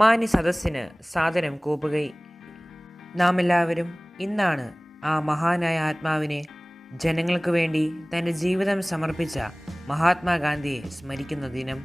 മാന്യ സദസ്സിന് സാദരം കൂപ്പുകൈ. നാം എല്ലാവരും ഇന്നാണ് ആ മഹാനായ ആത്മാവിനെ ജനങ്ങൾക്ക് വേണ്ടി തന്റെ ജീവിതം സമർപ്പിച്ച മഹാത്മാഗാന്ധിയെ സ്മരിക്കുന്ന ദിനം.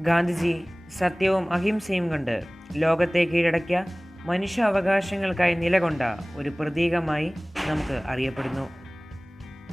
ഗാന്ധിജി സത്യവും അഹിംസയും കൊണ്ട് ലോകത്തെ കീഴടക്കിയ മനുഷ്യാവകാശങ്ങൾക്കായി നിലകൊണ്ട ഒരു പ്രതീകമായി നമുക്ക് അറിയപ്പെടുന്നു.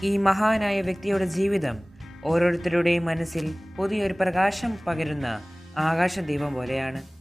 ഈ മഹാനായ വ്യക്തിയുടെ ജീവിതം ഓരോരുത്തരുടെയും മനസ്സിൽ പുതിയൊരു പ്രകാശം പകരുന്ന ആകാശദീപം പോലെയാണ്.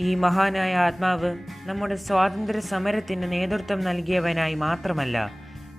ഈ മഹാനായ ആത്മാവ് നമ്മുടെ സ്വാതന്ത്ര്യ സമരത്തിന് നേതൃത്വം നൽകിയവനായി മാത്രമല്ല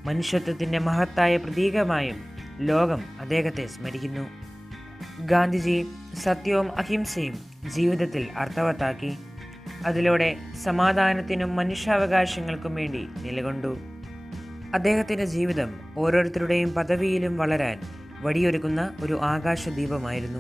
മനുഷ്യത്വത്തിന്റെ മഹത്തായ പ്രതീകമായും ലോകം അദ്ദേഹത്തെ സ്മരിക്കുന്നു. ഗാന്ധിജി സത്യവും അഹിംസയും ജീവിതത്തിൽ അർത്ഥവത്താക്കി. അതിലൂടെ സമാധാനത്തിനും മനുഷ്യാവകാശങ്ങൾക്കും വേണ്ടി നിലകൊണ്ടു. അദ്ദേഹത്തിന്റെ ജീവിതം ഓരോരുത്തരുടെയും പദവിയിലും വളരാൻ വടിയൊരുക്കുന്ന ഒരു ആകാശദീപമായിരുന്നു.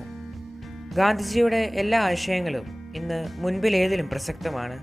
ഗാന്ധിജിയുടെ എല്ലാ ആശയങ്ങളും ഇന്ന് മുൻപിലേതിലും പ്രസക്തമാണ്.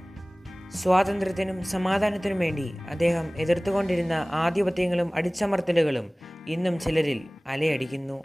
സ്വാതന്ത്ര്യത്തിനും സമാധാനത്തിനും വേണ്ടി അദ്ദേഹം എതിർത്തുകൊണ്ടിരുന്ന ആധിപത്യങ്ങളും അടിച്ചമർത്തലുകളും ഇന്നും ചിലരിൽ അലയടിക്കുന്നു.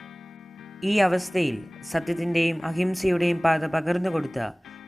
ഈ അവസ്ഥയിൽ സത്യത്തിന്റെയും അഹിംസയുടെയും പാത പകർന്നു കൊടുത്ത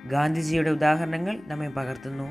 ഗാന്ധിജിയുടെ ഉദാഹരണങ്ങൾ നമ്മെ പകർത്തുന്നു.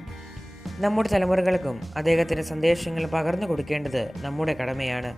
നമ്മുടെ തലമുറകൾക്കും അദ്ദേഹത്തിന്റെ സന്ദേശങ്ങൾ പകർന്നു കൊടുക്കേണ്ടത് നമ്മുടെ കടമയാണ്.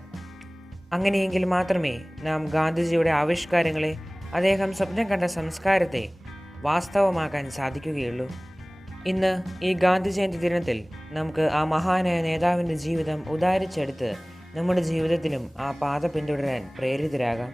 അങ്ങനെയെങ്കിൽ മാത്രമേ നാം ഗാന്ധിജിയുടെ ആവിഷ്കാരങ്ങളെ അദ്ദേഹം സ്വപ്നം കണ്ട സംസ്കാരത്തെ വാസ്തവമാക്കാൻ സാധിക്കുകയുള്ളൂ. ഇന്ന് ഈ ഗാന്ധി ജയന്തി ദിനത്തിൽ നമുക്ക് ആ മഹാനായ നേതാവിന്റെ ജീവിതം ഉദാരിച്ചെടുത്ത് നമ്മുടെ ജീവിതത്തിലും ആ പാത പിന്തുടരാൻ പ്രേരിതരാകാം.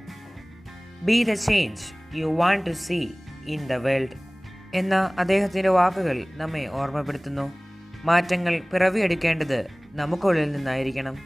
Be the change you want to see in the world എന്ന അദ്ദേഹത്തിന്റെ വാക്കുകൾ നമ്മെ ഓർമ്മപ്പെടുത്തുന്നു. മാറ്റങ്ങൾ പിറവിയെടുക്കേണ്ടത് നമുക്കുള്ളിൽ നിന്നായിരിക്കണം.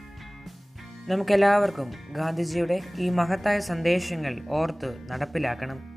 നമുക്കെല്ലാവർക്കും ഗാന്ധിജിയുടെ ഈ മഹത്തായ സന്ദേശങ്ങൾ ഓർത്ത് നടപ്പിലാക്കണം.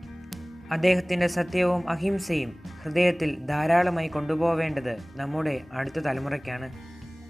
അദ്ദേഹത്തിന്റെ സത്യവും അഹിംസയും ഹൃദയത്തിൽ ധാരാളമായി കൊണ്ടുപോവേണ്ടത് നമ്മുടെ അടുത്ത തലമുറയ്ക്കാണ്.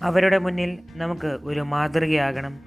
അവരുടെ മുന്നിൽ നമുക്ക് ഒരു മാതൃകയാകണം.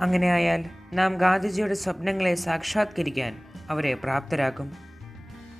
അങ്ങനെയായാൽ നാം ഗാന്ധിജിയുടെ സ്വപ്നങ്ങളെ സാക്ഷാത്കരിക്കാൻ അവരെ പ്രാപ്തരാക്കും.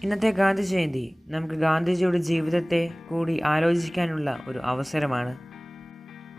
ഇന്നത്തെ ഗാന്ധി ജയന്തി നമുക്ക് ഗാന്ധിജിയുടെ ജീവിതത്തെ കൂടി ആലോചിക്കാനുള്ള ഒരു അവസരമാണ്.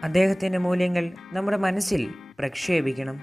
അദ്ദേഹത്തിന്റെ മൂല്യങ്ങൾ നമ്മുടെ മനസ്സിൽ പ്രക്ഷേപിക്കണം.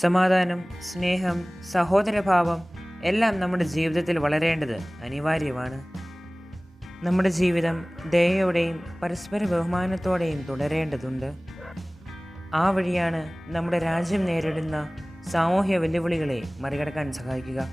സമാധാനം സ്നേഹം സഹോദരഭാവം എല്ലാം നമ്മുടെ ജീവിതത്തിൽ വളരേണ്ടത് അനിവാര്യമാണ്. നമ്മുടെ ജീവിതം ദയയോടെയും പരസ്പര ബഹുമാനത്തോടെയും തുടരേണ്ടതുണ്ട്. ആ വഴിയാണ് നമ്മുടെ രാജ്യം നേരിടുന്ന സാമൂഹ്യ വെല്ലുവിളികളെ മറികടക്കാൻ സഹായിക്കുക.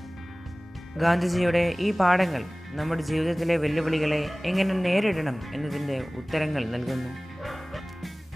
ഗാന്ധിജിയുടെ ഈ പാഠങ്ങൾ നമ്മുടെ ജീവിതത്തിലെ വെല്ലുവിളികളെ എങ്ങനെ നേരിടണം എന്നതിന്റെ ഉത്തരങ്ങൾ നൽകുന്നു.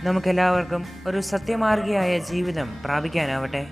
നമുക്കെല്ലാവർക്കും ഒരു സത്യമാർഗിയായ ജീവിതം പ്രാപിക്കാനാവട്ടെ.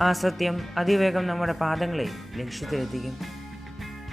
ആ സത്യം അതിവേഗം നമ്മുടെ പാദങ്ങളെ ലക്ഷ്യത്തിലെത്തിക്കും.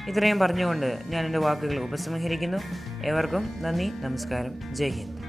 ഇത്രയും പറഞ്ഞുകൊണ്ട് ഞാൻ എന്റെ വാക്കുകൾ ഉപസംഹരിക്കുന്നു. ഏവർക്കും നന്ദി നമസ്കാരം. ജയ് ഹിന്ദ്.